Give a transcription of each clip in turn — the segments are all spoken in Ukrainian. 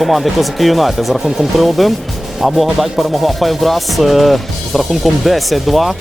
команди Козаки Юнайтед з рахунком 3-1. А Благодать перемогла Файвбрас е, з рахунком 10-2.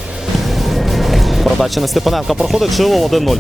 Передача на Степаненка проходить. Шилов 1-0.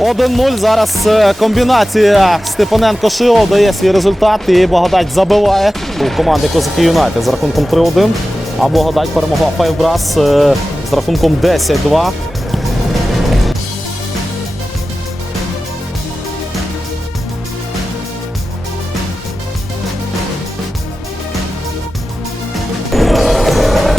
1-0. Зараз е, комбінація Степаненко-Шилов дає свій результат і Благодать забиває у команди Козаки Юнайтед з рахунком 3-1. А Благодать перемогла Файвбрас е, з рахунком 10-2.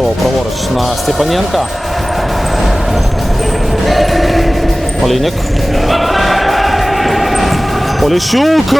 Шилов праворуч на Степаненка. Олійник. Поліщук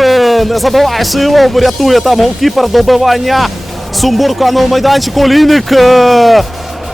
не забиває Шилов, рятує там голкіпер добивання. Сумбурка на майданчику. Олійник. е,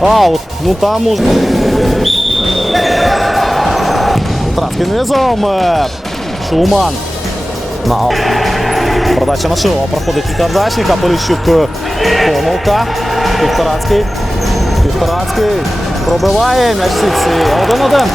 Аут. Ну там можна. Травки низом. е, Шуман. На Продача на Шилова проходить від Ардачника. Поліщук е, помилка. Півторацький. Півторацький. Пробиває м'яч. 1-1.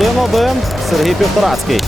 1-1. Сергій Півторацький.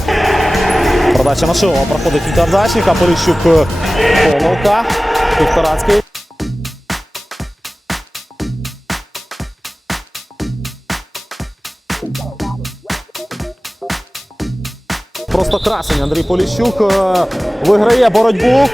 Продача на Шилова проходить від Ардачника. Поліщук е, помилка. Півторацький. Просто красень Андрій Поліщук е, виграє боротьбу.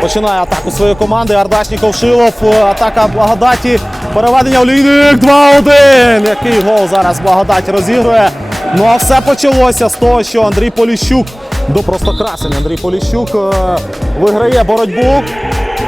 Починає атаку своєї команди. Ардашніков Шилов. е, Атака Благодаті. Переведення в лінік 2-1. Який гол зараз Благодать розігрує. Ну а все почалося з того, що Андрій Поліщук до просто красень. Андрій Поліщук е, виграє боротьбу.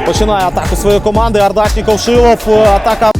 Починає атаку своєї команди. Ардашніков Шилов. Атака.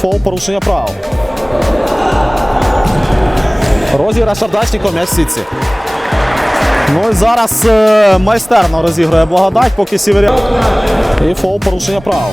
Фол порушення прав. Розіграш Ардачником м'яч сітці. Ну і зараз е, майстерно розігрує благодать, поки Сіверян. І фол порушення прав.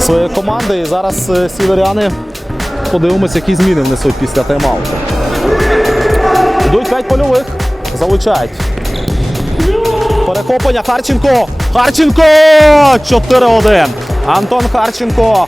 Своєї команди. І зараз е, сіверяни подивимося, які зміни внесуть після тайм-ауту. Йдуть 5 польових. Залучають. Перехоплення Харченко. Харченко! 4-1. Антон Харченко.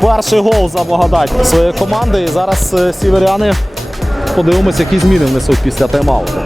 Перший гол за благодать своєї команди. І зараз е, сіверяни подивимося, які зміни внесуть після тайм-ауту.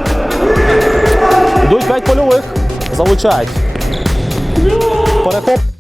Йдуть 5 польових. Залучають. Перехоп.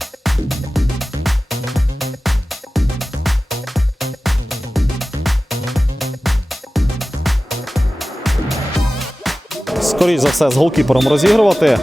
Скоріше за все, з голкіпером розігрувати.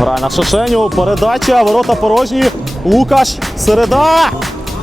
Грає на Шишеню. Передача. Ворота порожні. Лукаш. Середа.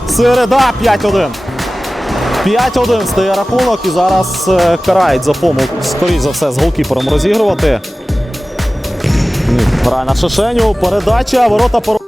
Середа 5-1. 5-1 стає рахунок і зараз е, карають за помилку. Скоріше за все, з голкіпером розігрувати. Грає на Шишеню. Передача. Ворота порожні.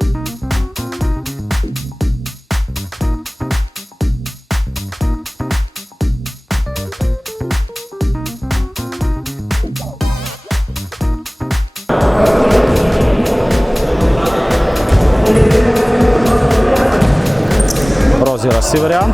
Сіверян.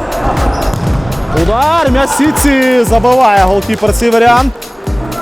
Удар! Сітці забиває голкіпер Сіверян.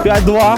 5-2.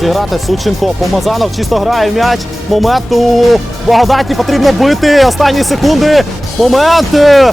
Зіграти Сученко, Помазанов чисто грає м'яч. Момент у благодаті потрібно бити. Останні секунди. Момент е,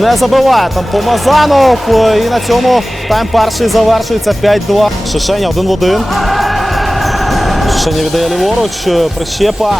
не забиває там Помазанов. І на цьому тайм перший завершується 5-2. Шишеня один в один. Шишеня віддає ліворуч. Е, Прищепа.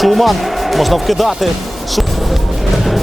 Шуман. Можна вкидати.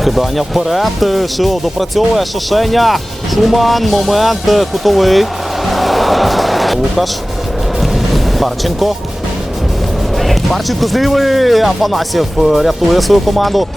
Кидання вперед. Е, Шилов допрацьовує. Шишеня. Шуман. Момент. Кутовий. Лукаш. Харченко. Харченко з лівої. Афанасьєв е, рятує свою команду.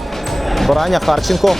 Барання Харченко.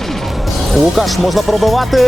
Лукаш можна пробивати.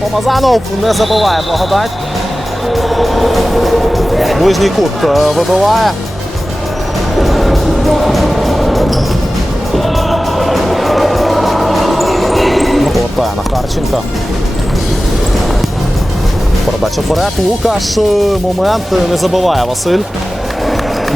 Помазанов не забиває благодать. Ближній кут е, вибиває. повертає на Харченка. Передача вперед. Лукаш. е, Момент. Не забиває Василь.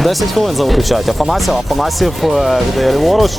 10 хвилин виключають Афанасів. Афанасів е, віддає ліворуч.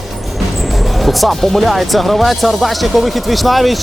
Тут сам помиляється гравець. Ардашніков вихід віч.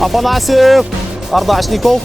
Афанасів. Ардашніков.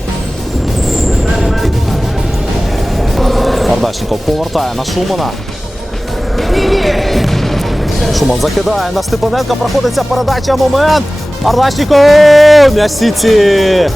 Ардашніков повертає на Шумана. Шуман закидає на Степаненка. Проходиться передача. Момент. Ардашніков. М'ясіці.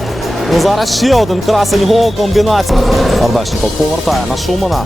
Ну, зараз ще один красень гол комбінація. Ардашніков повертає на Шумана.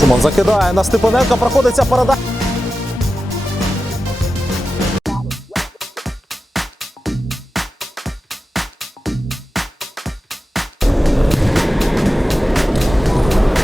Шуман закидає на Степаненка. Проходиться передача.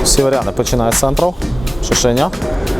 Сіверяни починає з центру. Шишеня.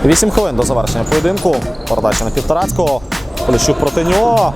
8 хвилин до завершення поєдинку. Передача на Півторацького. Поліщук проти нього.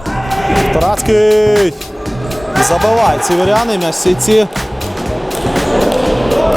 Півторацький. Забивають сіверяни, сітці.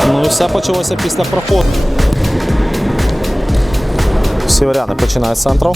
Ну і все почалося після проходу. Сіверяни починає з центру.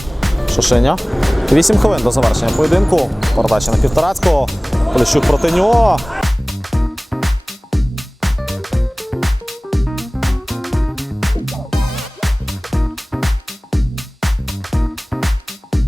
Шишеня. 8 хвилин до завершення поєдинку. Передача на Півторацького. Поліщук проти нього.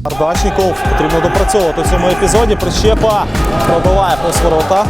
Ардашніков потрібно допрацьовувати в цьому епізоді. Прищепа пробиває повз ворота.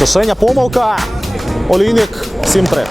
Шишеня помилка. Олійник 7-3.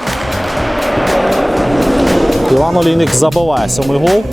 Іван Олійник забиває сьомий гол.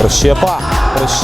Прищепа,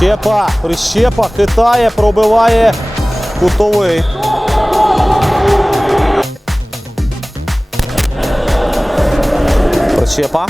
прищепа, прищепа, хитає, пробиває кутовий. Прищепа.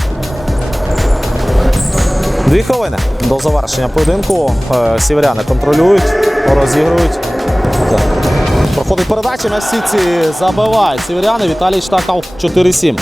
Дві хвилини до завершення поєдинку. Е, Сіверяни контролюють, розігрують. Проходить передача на сітці, забивають сіверяни. Віталій Штакал 4-7.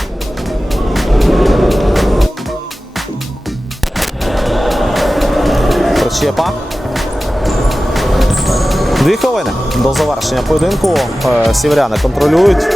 Причепа. Дві хвилини до завершення поєдинку. Е, Сіверяни контролюють.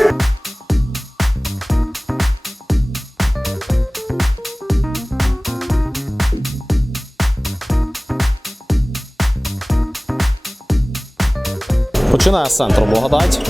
Починає з центру благодать.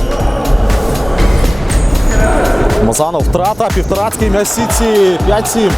Мазанов втрата, півторацький м'яч сітці 5-7.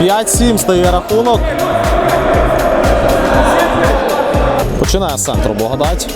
5-7 стає рахунок. Починає з центру благодать.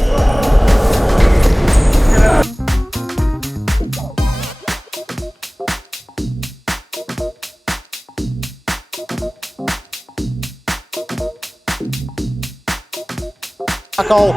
Акал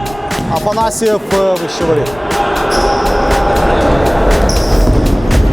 Афанасьєв е, вище воріт.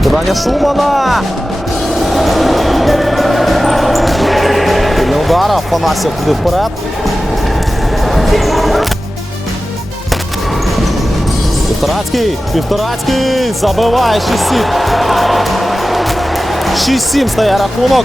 Кидання Шумана. Пільний удар, Афанасьєв туди вперед. Півторацький, Півторацький забиває 6-7. 6-7 стає рахунок.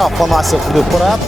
Афанасьєв туди вперед.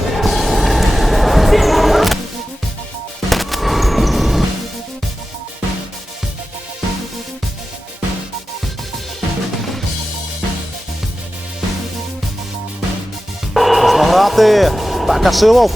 Грати. Так, а Шилов.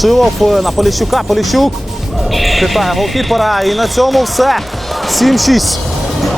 Шилов е, на Поліщука. Поліщук хитає голкіпера. І на цьому все. 7-6.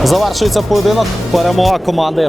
Завершується поєдинок. Перемога команди